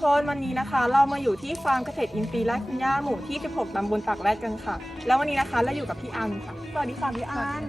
ทุกคนวันนี้นะคะ เรามาอยู่ที่ฟาร์มเกษตรอินทรีย์ไร่คุณย่าหมู่ที่ 16ตำบลปากแรดกันค่ะ แล้ววันนี้นะคะเราอยู่กับพี่อันค่ะสวัสดีค่ะพี่อัน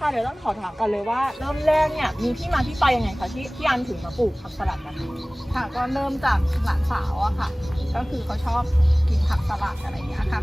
ค่ะเดี๋ยวต้องขอถามกันเลยว่าเริ่มแรกเนี่ยมีที่มาที่ไปยังไงคะที่พี่อันถึงมาปลูกผักสลัดกันคะค่ะก็เริ่มจากหลานสาวอะค่ะ ก็คือเขาชอบกินผักสลัดอะไรอย่างเงี้ยค่ะ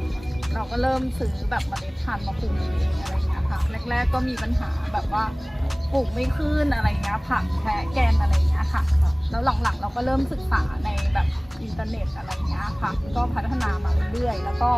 เราก็เริ่มซื้อแบบเมล็ดพันธุ์มาปลูกเองอะไรอย่างเงี้ยค่ะแรก ๆ ก็มีปัญหาแบบว่าปลูกไม่ขึ้นอะไรอย่างเงี้ยผักแพ้แกนอะไรอย่างเงี้ยค่ะ แล้วหลังๆเราก็เริ่มศึกษาในแบบอินเทอร์เน็ตอะไรอย่างเงี้ยค่ะ ก็พัฒนามาเรื่อยๆแล้วก็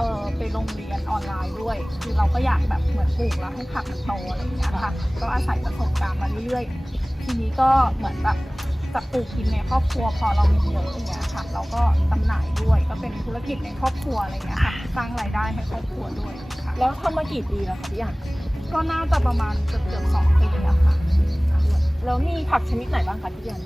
เออไปโรงเรียนออนไลน์ด้วย คือเราก็อยากแบบเหมือนปลูกแล้วให้ผักมันโตอะไรอย่างเงี้ยค่ะก็อาศัยประสบการณ์มาเรื่อยๆทีนี้ก็เหมือนแบบจากปลูกกินในครอบครัวพอเรามีเยอะอย่างเงี้ยค่ะเราก็จำหน่ายด้วยก็เป็นธุรกิจในครอบครัวอะไรอย่างเงี้ยค่ะสร้างรายได้ให้ครอบครัวด้วยค่ะแล้วทำมากี่ปีแล้วคะพี่อันก็น่าจะประมาณเกือบเกือบๆสองปีอะค่ะแล้วมีผักชนิดไหนบ้างคะที่พี่อัน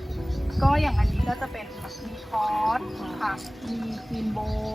ก็อย่างอันนี้ก็จะเป็นแบบมีคอสค่ะมีกรีนโบค่ะมีเนี่ย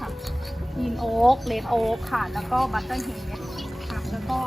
ค่ะกรีนโอ๊กเลดโอ๊กค่ะ แล้วก็บัตเตอร์เฮดค่ะ แล้วก็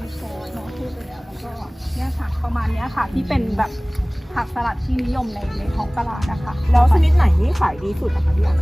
มีโฟสเนาะพูดไปแล้วแล้วก็เนี่ยค่ะ ประมาณเนี้ยค่ะ ที่เป็นแบบผักสลัดที่นิยมในในท้องตลาดนะคะ แล้วชนิดไหนที่ขายดีสุดนะคะพี่อัน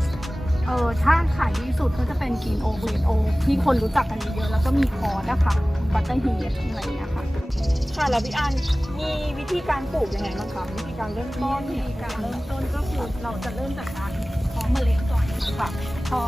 เออถ้าขายดีสุดก็จะเป็นกรีนโอ๊กเลดโอ๊กที่คนรู้จักกันเยอะๆแล้วก็มีคอสนะคะบัตเตอร์เฮดอะไรอย่างเงี้ยค่ะค่ะแล้วพี่อันมีวิธีการปลูกยังไงบ้างคะวิธีการเริ่มต้นวิเนี่ยธีการเริ่มต้นก็คือเราจะเริ่มจากการ เพาะเมล็ดก่อนค่ะพอ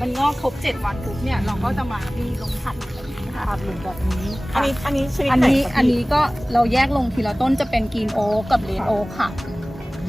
มันงอกครบเจ็ดวันปุ๊บเนี่ยเราก็จะมาที่ลงขัดแบบนี้ค่ะผัดหลุมแบบนี้ อันนี้อันนี้ชนิดอันไหนนี้คะพี่อันนี้ก็เราแยกลงทีละต้นจะเป็นกรีนโอ๊กกับเลดโอ๊กค่ะ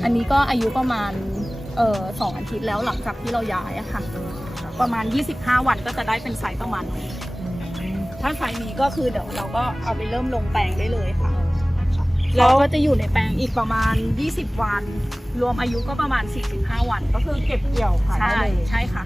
อันนี้ก็อายุประมาณเอ่อสองอาทิตย์แล้วหลังจากที่เราย้ายอะค่ะ ประมาณ 25 วันก็จะได้เป็นไซส์ประมาณนี้ถ้าไซส์นี้ก็คือเดี๋ยวเราก็เอาไปเริ่มลงแปลงได้เลยค่ะแล้เราวก็จะอยู่ในแปลงอีกประมาณ 20 วัน รวมอายุก็ประมาณ 45 วัน ก็คือเก็บเกี่ยวขายใช่ได้เลย ใช่ค่ะ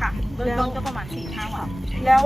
ค่ะเบื้องต้นแล้วก็ประมาณ 45 วัน แล้ว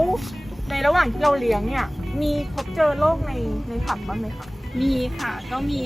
ในระหว่างที่เราเลี้ยงเนี่ย มีพบเจอโรคในในผักบ้างไหมคะมีค่ะ ก็มี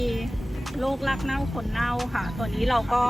โรครากเน่าคนเน่าค่ะ ตัวนี้เราก็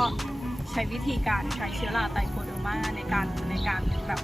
ใช้วิธีการใช้เชื้อราไตโคเดอร์มาในการในการแบบ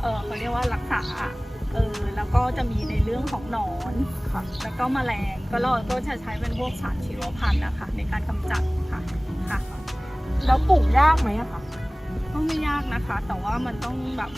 เออเขาเรียกว่ารักษา เออ แล้วก็จะมีในเรื่องของหนอน ค่ะ แล้วก็แมลง ก็เราก็จะใช้เป็นพวกสารชีวพันธุ์นะคะในการกำจัดค่ะค่ะ แล้วปลูกยากไหมอะคะก็ไม่ยากนะคะ แต่ว่ามันต้องแบบ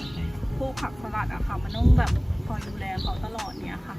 พวกผักสลัดอะค่ะ มันต้องแบบคอยดูแลเขาตลอดเนี่ยค่ะ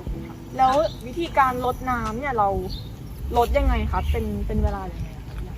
แล้ววิธีการลดน้ำเนี่ยเราลดยังไงคะเป็นเป็นเวลายังไงคะ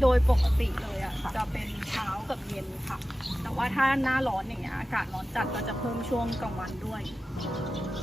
โดยปกติเลยอะจะเป็นเช้ากับเย็นค่ะ แต่ว่าถ้าหน้าร้อนอย่างเงี้ยอากาศร้อนจัดก็จะเพิ่มช่วงกลางวันด้วย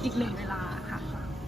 อีกหนึ่งเวลาค่ะ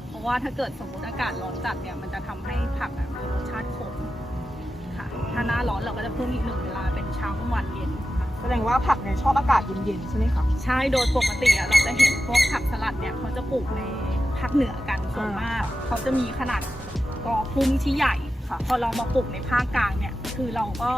เพราะว่าถ้าเกิดสมมติอากาศร้อนจัดเนี่ยมันจะทำให้ผักอะมีรสชาติขมค่ะ ถ้าหน้าร้อนเราก็จะเพิ่มอีกหนึ่งเวลาเป็นเช้ากลางวันเย็นค่ะแสดงว่าผักเนี่ยชอบอากาศเย็นๆใช่ไหมคะ ใช่โดยปกติอะเราจะเห็นพวกผักสลัดเนี่ยเขาจะปลูกในภาคเหนือกันส่วนมาก เขาจะมีขนาดกอพุ่มที่ใหญ่ค่ะ พอเรามาปลูกในภาคกลางเนี่ย คือเราก็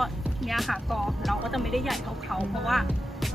เนี่ยค่ะกอเราก็จะไม่ได้ใหญ่เท่าเขาเพราะว่า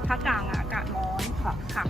ภาคกลางอะอากาศร้อนค่ะ ค่ะ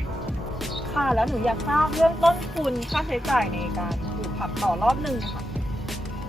ค่ะ แล้วหนูอยากทราบเรื่องต้นทุนค่าใช้จ่ายในการปลูกผักต่อรอบหนึ่งค่ะ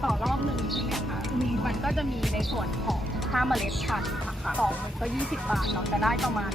ต่อรอบหนึ่งใช่ไหมคะมีมันก็จะมีในส่วนของค่าเมล็ดพันธุ์ค่ะต่อมันก็ 20 บาทเราจะได้ประมาณ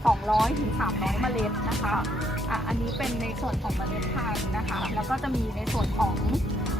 200ถึง300 เมล็ดนะคะอะอันนี้เป็นในส่วนของเมล็ดพันธุ์นะคะ แล้วก็จะมีในส่วนของ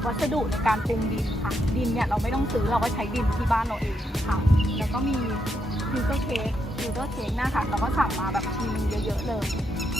วัสดุในการปรุงดินค่ะ ดินเนี่ยเราไม่ต้องซื้อเราก็ใช้ดินที่บ้านเราเองค่ะ แล้วก็มีฟิวเตอร์เค้กฟิวเตอร์เค้กนะคะเราก็สั่งมาแบบทีนึงเยอะๆเลย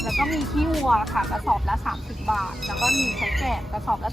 แล้วก็มีขี้วัวค่ะกระสอบละ 30 บาท แล้วก็มีใช้แกะกระสอบละ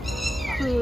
30 คือ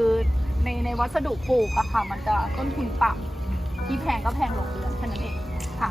ในในวัสดุปลูกอะค่ะ มันจะต้นทุนต่ำที่แพงก็แพงลงเดือนแค่นั้นเองค่ะ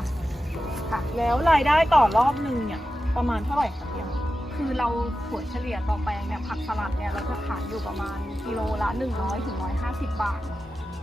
ค่ะ แล้วรายได้ต่อรอบหนึ่งเนี่ย ประมาณเท่าไหร่คะพี่อันคือเราถั่วเฉลี่ยต่อแปลงเนี่ยผักสลัดเนี่ยเราจะขายอยู่ประมาณกิโลละ 100ถึง150 บาท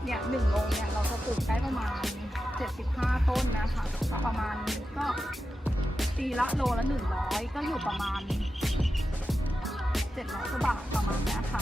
เนี่ยหนึ่งโลเนี่ยเราจะปลูกได้ประมาณ 75 ต้นนะคะประมาณก็ปีละโลละ 100 ก็อยู่ประมาณ 700กว่าบาทประมาณเนี้ยค่ะ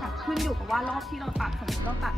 ค่ะ ขึ้นอยู่กับว่ารอบที่เราตัดสมมติเราตัด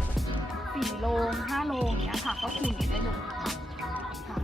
4โล5โลอย่างเงี้ยค่ะ ก็คูณได้เลยค่ะค่ะ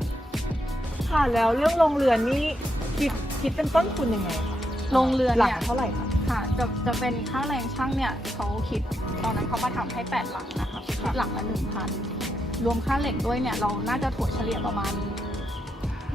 ค่ะแล้วเรื่องโรงเรือนนี่คิดคิดเป็นต้นทุนยังไงคะโรงเรือนหลังเนี่ยเท่าไหร่คะค่ะจะจะเป็นค่าแรงช่างเนี่ยเขาคิดตอนนั้นเขามาทำให้ 8 หลังนะคะคิดหลังละ1,000 รวมค่าเหล็กด้วยเนี่ยเราน่าจะถัวเฉลี่ยประมาณ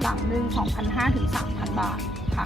หลังหนึ่ง2,500ถึง3,000 บาทค่ะ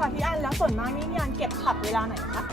ค่ะพี่อันแล้วส่วนมากนี่พี่อันเก็บผักเวลาไหนคะ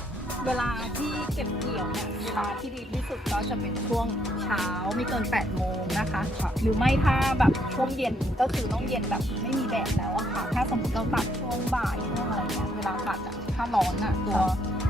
เวลาที่เก็บเกี่ยวเนี่ยเวลาที่ดีที่สุดก็จะเป็นช่วงเช้าไม่เกิน8โมงนะคะ หรือไม่ถ้าแบบช่วงเย็นก็คือต้องเย็นแบบไม่มีแดดแล้วอะค่ะ ถ้าสมมติเราตัดช่วงบ่ายช่วงอะไรเงี้ยเวลาตัดอะถ้าร้อนอะตัว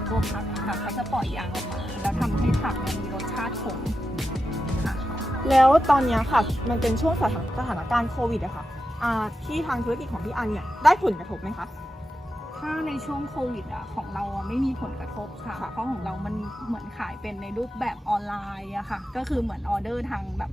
ตัวผักอะค่ะเขาจะปล่อยยางออกมา แล้วทำให้ผักเนี่ยมีรสชาติขมค่ะแล้วตอนนี้ค่ะมันเป็นช่วงสถานการณ์โควิดอะค่ะที่ทางธุรกิจของพี่อันเนี่ยได้ผลกระทบไหมคะ ถ้าในช่วงโควิดอะของเราอะไม่มีผลกระทบค่ะ ค่ะ เพราะของเรามันเหมือนขายเป็นในรูปแบบออนไลน์อะค่ะ ก็คือเหมือนออเดอร์ทางแบบ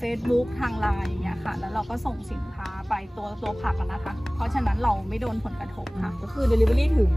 Facebook ทางไลน์อย่างเงี้ยค่ะ แล้วเราก็ส่งสินค้าไปตัวตัวผักอะนะคะ เพราะฉะนั้นเราไม่โดนผลกระทบค่ะก็คือ Delivery ถึง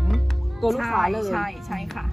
ตัวลูกค้าเลยใช่ใช่ค่ะ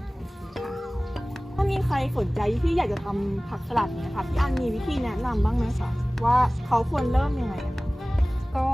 ถ้ามีใครสนใจที่อยากจะทำผักสลัดเนี่ยค่ะพี่อันมีวิธีแนะนำบ้างไหมคะว่าเขาควรเริ่มยังไงอะคะ ก็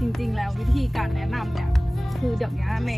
จริงๆ แล้ววิธีการแนะนำเนี่ย คือเดี๋ยวนี้ใน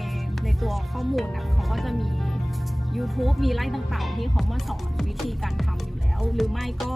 ในตัวข้อมูลนะเขาก็จะมี YouTube มีไล่ต่างๆ ที่เขามาสอนวิธีการทำอยู่แล้ว หรือไม่ก็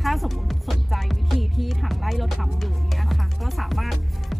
ถ้าสมมติสนใจวิธีที่ทางไล่เราทำอยู่เนี่ยค่ะ ก็สามารถ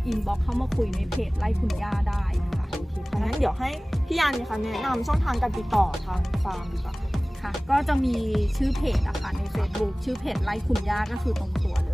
อินบ็อกเข้ามาคุยในเพจไล่คุณย่าได้ค่ะโอเคค่ะงั้นเดี๋ยวให้พี่อันเนี่ยค่ะแนะนำช่องทางการติดต่อทางฟาร์มดีกว่าค่ะ ก็จะมีชื่อเพจนะคะใน Facebook ชื่อเพจไล่คุณย่าก็คือตรงตัวเลย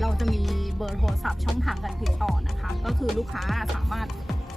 เราจะมีเบอร์โทรศัพท์ช่องทางการติดต่อนะคะ ก็คือลูกค้าสามารถ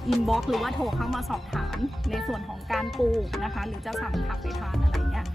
อินบ็อกหรือว่าโทรเข้ามาสอบถามในส่วนของการปลูกนะคะ หรือจะสั่งผักไปทานอะไรเงี้ย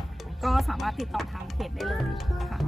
ก็สามารถติดต่อทางเพจได้เลยค่ะ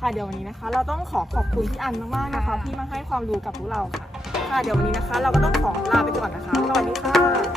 ค่ะเดี๋ยววันนี้นะคะ เราต้องขอขอบคุณพี่อันมากๆนะคะค่ะที่มาให้ความรู้กับพวกเราค่ะ ค่ะเดี๋ยววันนี้นะคะ เราก็ต้องขอลาไปก่อนนะคะสวัสดีค่ะ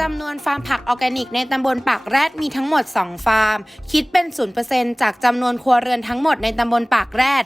จำนวนฟาร์มผักออร์แกนิกในตำบลปากแรดมีทั้งหมด 2 ฟาร์ม คิดเป็น 0%จากจำนวนครัวเรือนทั้งหมดในตำบลปากแรด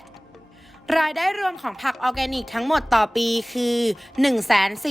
รายได้รวมของผักออร์แกนิกทั้งหมดต่อปีคือ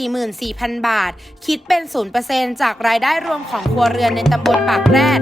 144,000 บาท คิดเป็น 0%จากรายได้รวมของครัวเรือนในตำบลปากแรด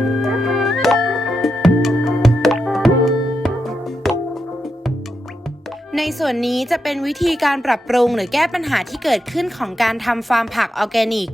ในส่วนนี้จะเป็นวิธีการปรับปรุงหรือแก้ปัญหาที่เกิดขึ้นของการทำฟาร์มผักออร์แกนิก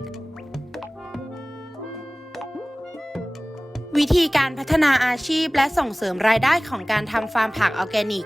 วิธีการพัฒนาอาชีพและส่งเสริมรายได้ของการทำฟาร์มผักออร์แกนิก